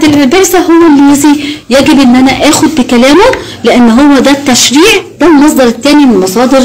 بعد البعثة هو اللي يجب إن أنا آخد بكلامه لأن هو ده التشريع ده المصدر الثاني من مصادر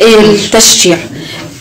التشريع.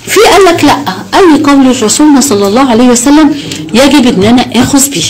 في قال لك لأ اي قول رسولنا صلى الله عليه وسلم يجب إن أنا آخذ به.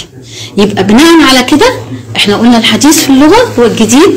يبقى بناء على كده إحنا قلنا الحديث في اللغة هو الجديد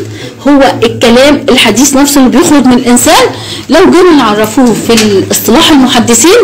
هو الكلام الحديث نفسه اللي بيخرج من الإنسان. لو جينا نعرفوه في الاصطلاح المحدثين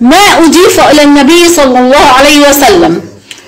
ما أضيف إلى النبي صلى الله عليه وسلم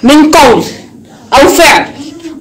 من قول أو فعل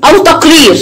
أو تقرير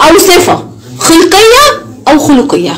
أو صفة خلقية أو خلقية.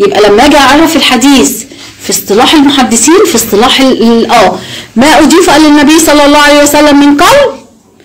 يبقى لما أجي أعرف الحديث في اصطلاح المحدثين في اصطلاح آه ما أضيف إلى النبي صلى الله عليه وسلم من قول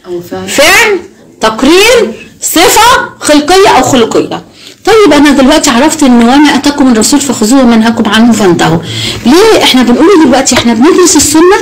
أو فعل. فعل تقرير صفة خلقية أو خلقية. طيب أنا دلوقتي عرفت إن وما أتاكم من الرسول فخذوه ومنهاكم عنه فانتهوا ليه إحنا بنقول دلوقتي إحنا بندرس السنة؟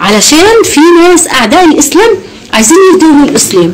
علشان في ناس أعداء الإسلام عايزين يهدموا الإسلام.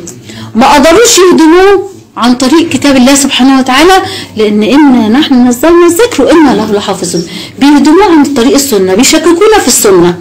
ما قدروش يهدموه عن طريق كتاب الله سبحانه وتعالى لأن إنا نحن نزلنا الذكر وإنا له لحافظون. بيهدموه عن طريق السنة بيشككونا في السنة.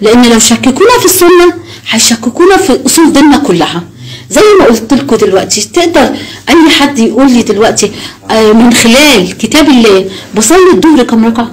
لأن لو شككونا في السنة هيشككونا في أصول ديننا كلها. زي ما قلت لكم دلوقتي تقدر أي حد يقول لي دلوقتي آه، من خلال كتاب الله بصلي الظهر كم ركعة؟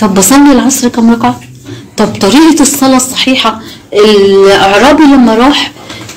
طب بصلي العصر كم ركعة؟ طب طريقة الصلاة الصحيحة؟ الاعرابي لما راح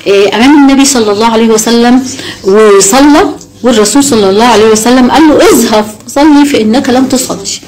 آه، أمام النبي صلى الله عليه وسلم وصلى والرسول صلى الله عليه وسلم قال له اذهب صلي فإنك لم تصلي.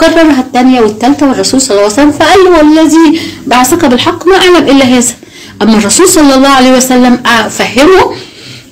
كررها الثانية والثالثة والرسول صلى الله عليه وسلم فقال له والذي بعثك بالحق ما أعلم إلا هذا. أما الرسول صلى الله عليه وسلم فهمه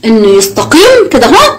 إنه يستقيم كده اهو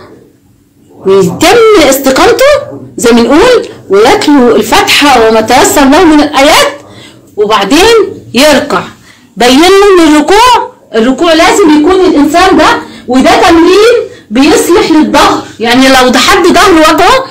ويتم استقامته زي ما نقول ويتلو الفاتحه وما تيسر له من الآيات وبعدين يركع. بين له ان الركوع. الركوع لازم يكون الإنسان ده وده تمرين بيصلح للظهر. يعني لو ده حد ظهره وجعه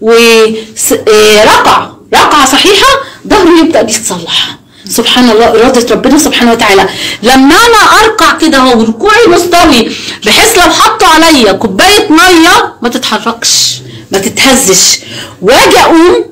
وركع ركعة صحيحة ظهره يبدأ بيتصلح. سبحان الله إرادة ربنا سبحانه وتعالى. لما أنا أركع كده أهو ركوعي مستوي بحيث لو حطوا عليا كوباية مية ما تتحركش ما تتهزش. واجي أقوم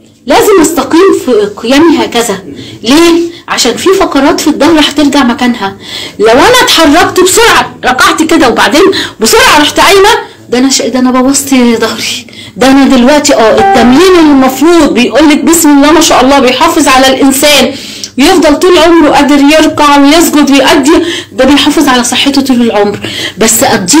لازم أستقيم في قيامي هكذا. ليه؟ عشان في فقرات في الظهر هترجع مكانها. لو أنا اتحركت بسرعة ركعت كده وبعدين بسرعة رحت قايمة ده أنا ش... ده أنا بوظت ظهري. ده أنا دلوقتي آه التمرين المفروض بيقول لك بسم الله ما شاء الله بيحافظ على الإنسان يفضل طول عمره قادر يركع ويسجد ويأدي ده بيحافظ على صحته طول العمر. بس أديه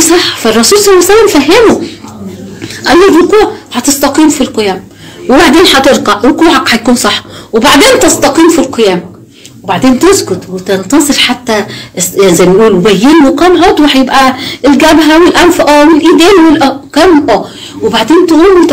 صح فالرسول صلى الله عليه وسلم فهمه. قال له الركوع هتستقيم في القيام وبعدين هتركع ركوعك هيكون صح وبعدين تستقيم في القيام. وبعدين تسجد وتنتصر حتى زي ما بيقولوا بين له كم عضو هيبقى الجبهه والانف آه والإيدين والكم آه وبعدين تقوم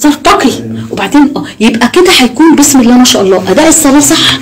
ترتقي. وبعدين آه يبقى كده هيكون بسم الله ما شاء الله. أداء الصلاة صح.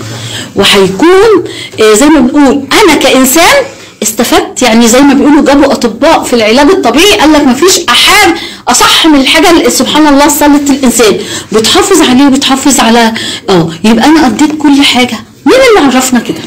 وهيكون آه زي ما بنقول أنا كإنسان استفدت. يعني زي ما بيقولوا جابوا أطباء في العلاج الطبيعي. قال لك مفيش احاد أصح من الحاجة اللي سبحان الله صلت الإنسان. بتحافظ عليه وبتحافظ على آه يبقى أنا قضيت كل حاجة. مين اللي عرفنا كده؟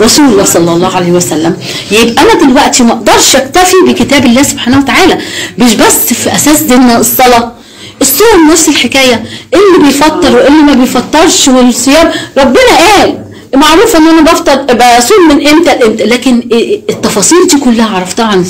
رسول الله صلى الله عليه وسلم. يبقى أنا دلوقتي ما أقدرش أكتفي بكتاب الله سبحانه وتعالى. مش بس في أساس ديننا الصلاة. الصوم نفس الحكاية. اللي بيفطر واللي ما بيفطرش والصيام. ربنا قال. معروف إن أنا بفطر بصوم من إمتى لإمتى. لكن التفاصيل دي كلها عرفتها عن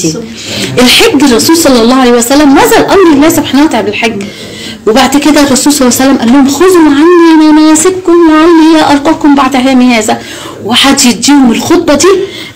الحج الرسول صلى الله عليه وسلم نزل أمر الله سبحانه وتعالى بالحج. وبعد كده الرسول صلى الله عليه وسلم قال لهم خذوا عني مناسككم لعلي أرقاكم بعد عامي هذا. وحد يديهم الخطبة دي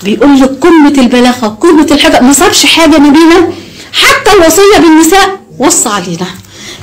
بيقول لك قمة البلاغة قمة الحاجة ما صابش حاجة نبينا. حتى الوصية بالنساء وصى علينا.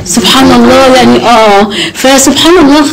سبحان الله يعني آه. فسبحان الله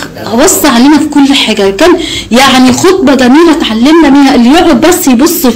وصى علينا في كل حاجة. كان يعني خطبة جميلة اتعلمنا منها اللي يقعد بس يبص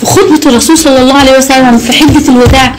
في خطبة الرسول صلى الله عليه وسلم في حجة الوداع.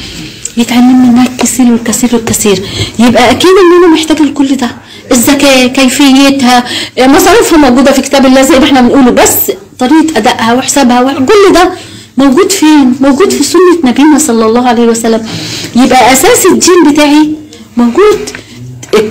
يتعلم منها الكثير والكثير والكثير. يبقى أكيد إن أنا محتاجة لكل ده. الزكاه كيفيتها مصاريفها موجودة في كتاب الله زي ما إحنا بنقوله بس طريقة أدائها وحسابها وكل ده موجود فين؟ موجود في سنة نبينا صلى الله عليه وسلم. يبقى أساس الدين بتاعي موجود.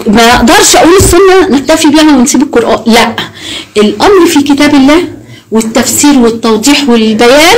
ما أقدرش أقول السنة نكتفي بيها ونسيب القرآن. لا. الأمر في كتاب الله والتفسير والتوضيح والبيان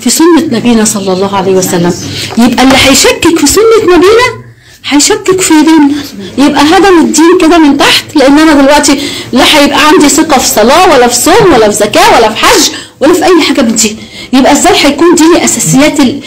في سنة نبينا صلى الله عليه وسلم. يبقى اللي هيشكك في سنة نبينا هيشكك في دين يبقى هدم الدين كده من تحت لأن أنا دلوقتي لا هيبقى عندي ثقة في صلاة ولا في صوم ولا في زكاة ولا في حج ولا في أي حاجة من دي. يبقى إزاي هيكون ديني أساسيات